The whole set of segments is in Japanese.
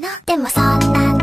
の。でもそんな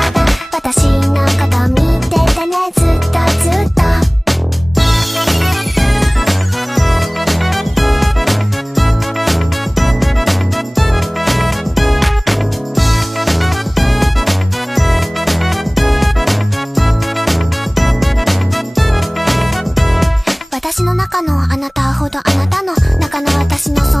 私の中のあなたほどあなたの中の私の存